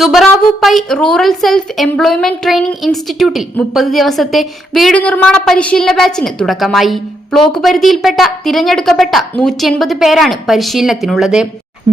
Subrao Pai rural self employment training ഇൻസ്റ്റിറ്റ്യൂട്ടിൽ മുപ്പത് ദിവസത്തെ വീട് നിർമ്മാണ പരിശീലന ബാച്ചിന് തുടക്കമായി. ബ്ലോക്ക് പരിധിയിൽപ്പെട്ട തിരഞ്ഞെടുക്കപ്പെട്ട നൂറ്റി എൺപത് പേരാണ് പരിശീലനത്തിനുള്ളത്.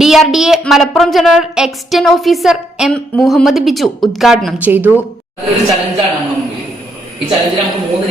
D R D A Malappuram general extension officer M Muhammad Biju ഉദ്ഘാടനം ചെയ്തു. ഒരു ഈ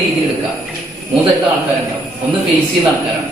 രീതിയിൽ മൂന്ന് ഒന്ന് ഫേസ് ചെയ്യുന്ന ആൾക്കാരാണ്.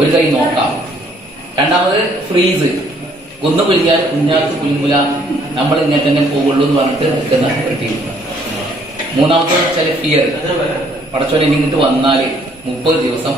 ഒരു കൈ നോക്കാം. രണ്ടാമത് ഫ്രീസ് ഒന്ന് പുലിയാൽ കുഞ്ഞാക്ക് പുലിമുല നമ്മൾ ഇങ്ങനെ തന്നെ പോകുള്ളൂ എന്ന് പറഞ്ഞിട്ട് നിൽക്കുന്ന മൂന്നാമത്തെ വെച്ചാൽ ഫിയർ പടച്ചോനെ ഇങ്ങോട്ട് വന്നാൽ മുപ്പത് ദിവസം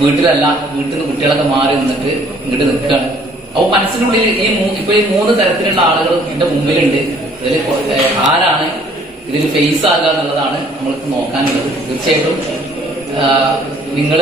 വീട്ടിലല്ല വീട്ടിൽ നിന്ന് കുട്ടികളൊക്കെ മാറി നിന്നിട്ട് ഇങ്ങോട്ട് നിൽക്കുകയാണ് അപ്പൊ മനസ്സിനുള്ളിൽ ഈ ഇപ്പൊ ഈ മൂന്ന് തരത്തിലുള്ള ആളുകൾ എന്റെ മുമ്പിലുണ്ട്. ഇതിൽ ആരാണ് ഇതിൽ ഫേസ് ആകുക എന്നുള്ളതാണ് നമ്മൾക്ക് നോക്കാനുള്ളത്. തീർച്ചയായിട്ടും നിങ്ങൾ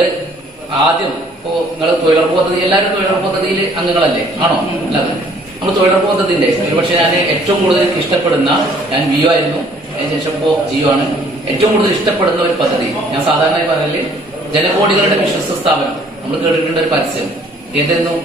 ആദ്യം ഇപ്പോ നിങ്ങൾ തൊഴിലുറപ്പ് പദ്ധതി എല്ലാവരും തൊഴിലുറപ്പ് പദ്ധതിയിൽ അംഗങ്ങളല്ലേ? ആണോ? അല്ലാതെ. നമ്മൾ തൊഴിലുറപ്പ് പദ്ധതിന്റെ ഒരുപക്ഷെ ഞാൻ ഏറ്റവും കൂടുതൽ ഇഷ്ടപ്പെടുന്ന ഞാൻ വിയോ ആയിരുന്നു. അതിനുശേഷം ഇപ്പോ ജിയോ ആണ്. ഏറ്റവും കൂടുതൽ ഇഷ്ടപ്പെടുന്ന ഒരു പദ്ധതി. ഞാൻ സാധാരണയായി പറയൽ ജനകോടികളുടെ വിശ്വസ്ത സ്ഥാപനം. നമ്മൾ കേട്ടിട്ടുണ്ട് ഒരു പരസ്യം. ഏതായിരുന്നു?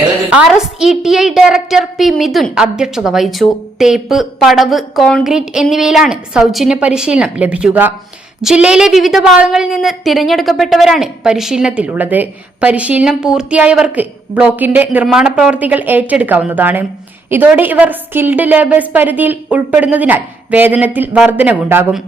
ഏതാ R S E T I director P Mithun അധ്യക്ഷത വഹിച്ചു. തേപ്പ് പടവ് കോൺക്രീറ്റ് എന്നിവയിലാണ് സൗജന്യ പരിശീലനം ലഭിക്കുക. ജില്ലയിലെ വിവിധ ഭാഗങ്ങളിൽ നിന്ന് തിരഞ്ഞെടുക്കപ്പെട്ടവരാണ് പരിശീലനത്തിൽ ഉള്ളത് പരിശീലനം പൂർത്തിയായവർക്ക് ബ്ലോക്കിന്റെ നിർമ്മാണ പ്രവർത്തികൾ ഏറ്റെടുക്കാവുന്നതാണ്. ഇതോടെ ഇവർ സ്കിൽഡ് ലേബേഴ്സ് പരിധിയിൽ ഉൾപ്പെടുന്നതിനാൽ വേതനത്തിൽ വർധനവുണ്ടാകും.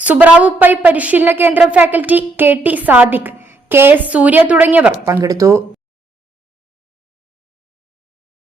സുബ്രാവു പൈ പരിശീലന കേന്ദ്രം faculty K T Sadiq K S Surya തുടങ്ങിയവർ പങ്കെടുത്തു.